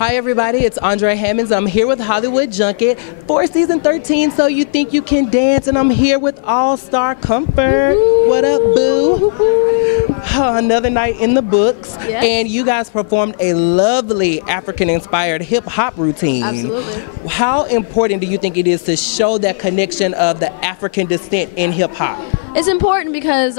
Hi, everybody. It's Andre Hammonds. I'm here with Hollywood Junket for season 13. So you think you can dance, and I'm here with All Star Comfort. What up, boo? Oh, another night in the books, Yes. and you guys performed a lovely African-inspired hip hop routine. Absolutely. How important do you think it is to show that connection of the African descent in hip hop? It's important because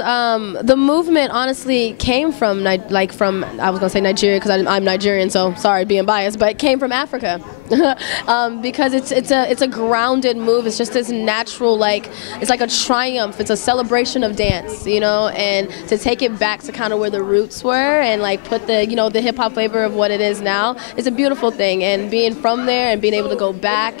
um, the movement honestly came from like from I was gonna say Nigeria because I'm, I'm Nigerian, so sorry being biased, but it came from Africa um, because it's it's a it's a grounded move. It's just this natural like it's like a triumph. It's a celebration of dance, you know, and to take it back to kind of where the roots were and like put the you know the hip hop flavor of what it is now is a beautiful thing. And being from there and being able to go back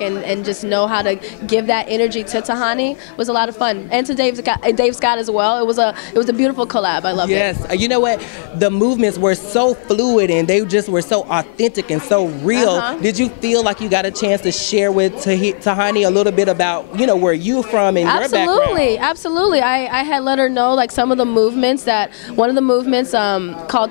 and, and just know how to give that energy to Tahani was a lot of fun, and to Dave Scott, Dave Scott as well. It was a it was a beautiful collab. I loved it. Yes, Uh, you know what? The movements were so fluid and they just were so authentic and so real. Uh-huh. Did you feel like you got a chance to share with Tahani a little bit about, you know, where you from and your background? Absolutely, absolutely. I, I had let her know like some of the movements that one of the movements um, called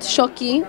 shoki.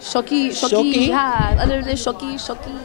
Shoki, shoki, Shoki? yeah. Other than shoki, shoki.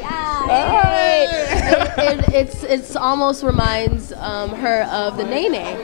Yeah. It, it, it's it's almost reminds um, her of the Nae Nae,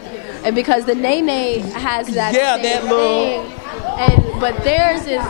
and because the Nae Nae has that Yeah, that little- thing, and but theirs is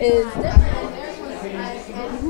is different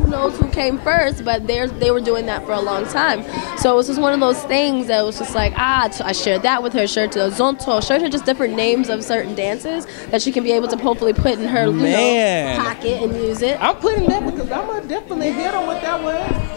who knows who came first, but they they were doing that for a long time. So it was just one of those things that was just like, ah, I shared that with her, shared to Zonto, shared her just different names of certain dances that she can be able to hopefully put in her you Man. know, pocket and use it. I'm putting that because I'm gonna definitely hit him with that one.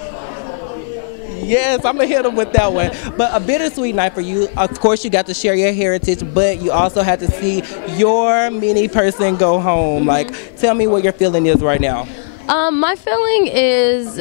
Yes, I'm gonna hit him with that one. But a bittersweet night for you. Of course, you got to share your heritage, but you also had to see your mini person go home. Like, tell me what your feeling is right now. Um, my feeling is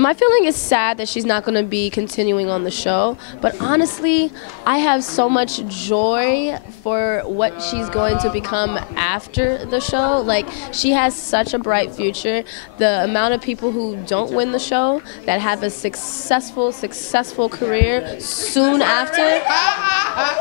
my feeling is sad that she's not going to be continuing on the show. But honestly, I have so much joy for what she's going to become after the show. Like she has such a bright future. The amount of people who don't win the show that have a successful, successful career soon after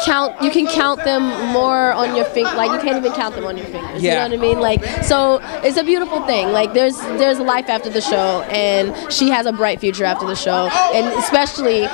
count. You can count them more on your finger. Like you can't even count them on your fingers. Yeah. You know what I mean? Like so, it's a beautiful thing. Like there's there's life after the show, and she has a bright future after the show. And especially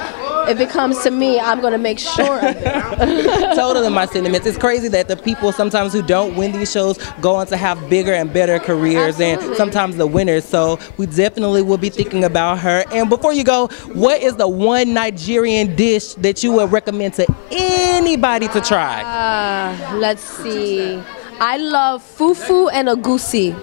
if it comes to me, I'm gonna make sure of it. totally my sentiments. It's crazy that the people sometimes who don't win these shows go on to have bigger and better careers Absolutely. sometimes the winners. So we definitely will be thinking about her. And before you go, what is the one Nigerian dish that you would recommend to anybody to try? Uh, let's see. I love fufu and egusi.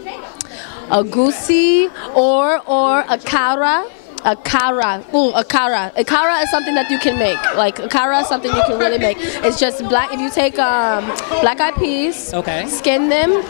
Egusi or or akara. Akara. Ooh, akara. A Akara is something that you can make. Like akara is something you can really make. It's just black. If you take um, black eyed peas, Okay. skin them,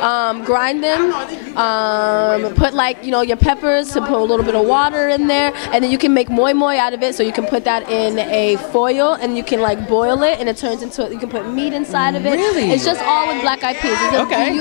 um, grind them, um, put like you know your peppers to put a little bit of water in there, and then you can make moi moi out of it. So you can put that in a foil, and you can like boil it, and it turns into you can put meat inside of it. Really? It's just all with black eyed peas. Okay.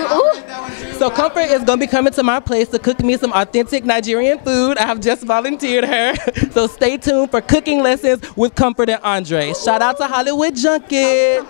So Comfort is gonna be coming to my place to cook me some authentic Nigerian food. I have just volunteered her. So stay tuned for cooking lessons with Comfort and Andre. Shout out to Hollywood Junket.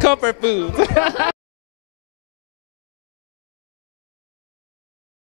Comfort Foods.